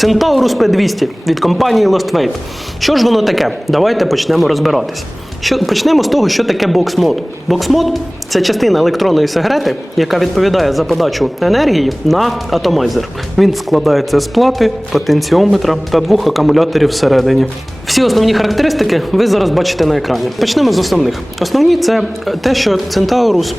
Centaurus P200 від компанії Lost Vape. Що ж воно таке? Давайте почнемо розбиратись. Що, почнемо з того, що таке бокс-мод. Бокс-мод – це частина електронної сигарети, яка відповідає за подачу енергії на атомайзер. Він складається з плати, потенціометра та двох акумуляторів всередині. Всі основні характеристики ви зараз бачите на екрані. Почнемо з основних. Основні це е, те, що Centaurus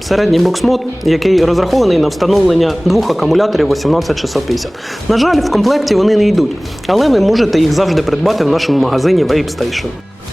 середній боксмод, який розрахований на встановлення двох акумуляторів 18650. На жаль, в комплекті вони не йдуть, але ви можете їх завжди придбати в нашому магазині Vape Station.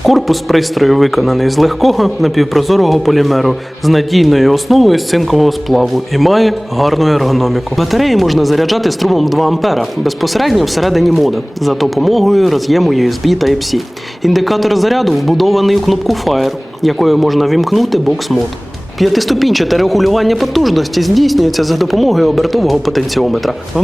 Корпус пристрою виконаний з легкого напівпрозорого полімеру з надійною основою з цинкового сплаву і має гарну ергономіку. Батареї можна заряджати струмом 2 А безпосередньо всередині мода за допомогою роз'єму USB Type-C. Індикатор заряду вбудований у кнопку Fire, якою можна вімкнути бокс-мод. П'ятиступінчате регулювання потужності здійснюється за допомогою обертового потенціометра в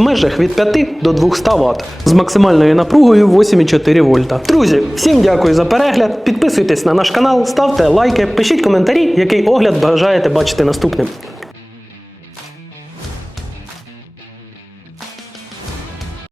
межах від 5 до 200 Вт. З максимальною напругою 8,4 вольта. Друзі, всім дякую за перегляд. Підписуйтесь на наш канал, ставте лайки, пишіть коментарі, який огляд бажаєте бачити наступним.